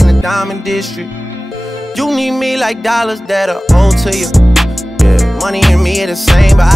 in the diamond district. You need me like dollars that are owed to you. Yeah, money and me are the same, but